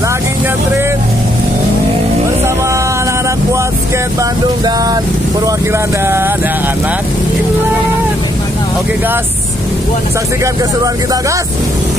lagi nyetrit bersama anak-anak buat skate Bandung dan perwakilan dan anak Oke guys, saksikan keseruan kita guys.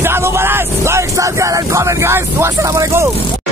Jangan lupa guys, like, subscribe, dan komen guys. Wassalamualaikum.